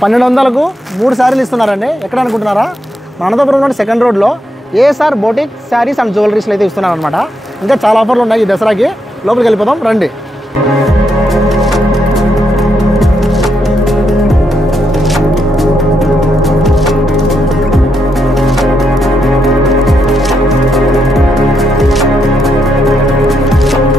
పన్నెండు వందలకు మూడు శారీలు ఇస్తున్నారండి. ఎక్కడ అనుకుంటున్నారా? మన అనంతపురంలోని సెకండ్ రోడ్లో ఏఎస్ఆర్ బోటిక్ శారీస్ అండ్ జ్యువెలరీస్లో అయితే ఇస్తున్నారనమాట ఇంకా చాలా ఆఫర్లు ఉన్నాయి ఈ దసరాకి. లోపలికి వెళ్ళిపోదాం రండి.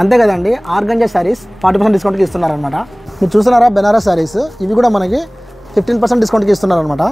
అంతే కదండి ఆర్గంజా శారీస్ ఫార్టీ పర్సెంట్ డిస్కౌంట్కి ఇస్తున్నారనమాట మీరు చూస్తున్నారా బెనారస్ శారీస్? ఇవి కూడా మనకి ఫిఫ్టీన్ పర్సెంట్ డిస్కౌంట్కి ఇస్తున్నారనమాట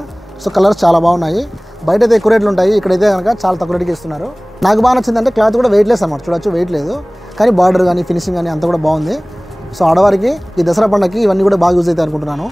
సో కలర్స్ చాలా బాగున్నాయి. బయట అయితే ఎక్కువ రేట్లు ఉంటాయి ఇక్కడైతే కనుక చాలా తక్కువ రేట్కి ఇస్తున్నారు. నాకు బాగా నచ్చిందంటే క్లాత్ కూడా వెయిట్ లెస్ అనమాట చూడొచ్చు వెయిట్ లేదు. కానీ బార్డర్ కానీ ఫినిషింగ్ కానీ అంతా కూడా బాగుంది. సో ఆడవారికి ఈ దసరా పండుగకి ఇవన్నీ కూడా బాగా యూజ్ అవుతాయి అనుకుంటున్నాను.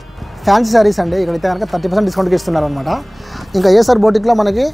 ఫ్యాన్సీ శారీస్ అండి ఇక్కడైతే కనుక థర్టీ పర్సెంట్ డిస్కౌంట్కి ఇస్తున్నారనమాట ఇంకా ఏఎస్ఆర్ బోటిక్లో మనకి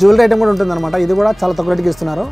జ్యువెలరీ ఐటమ్ కూడా ఉంటుందన్నమాట ఇది కూడా చాలా తక్కువ రేట్కి ఇస్తున్నారు.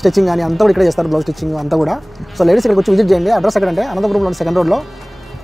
స్టిచ్చింగ్ కానీ అంతా కూడా ఇక్కడ చేస్తారు బ్లౌజ్ స్టిచ్చింగ్ అంతా కూడా. సో లేడీస్ ఇక్కడికి వచ్చి విజిట్ చేయండి. అడ్రస్ ఎక్కడంటే అనంతపురంలో సెకండ్ రోడ్లో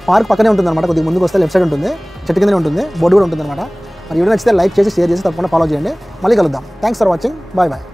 పార్క్ పక్కనే ఉంటుందన్నమాట కొద్దిగా ముందుకు వస్తే లెఫ్ట్ సైడ్ ఉంటుంది. చెట్టు కిందనే ఉంటుంది బోర్డు కూడా ఉంటుందన్నమాట. మరి వీడియో నచ్చితే లైక్ చేసి షేర్ చేసి తప్పకుండా ఫాలో చేయండి. మళ్ళీ కలుద్దాం. Thanks for watching bye bye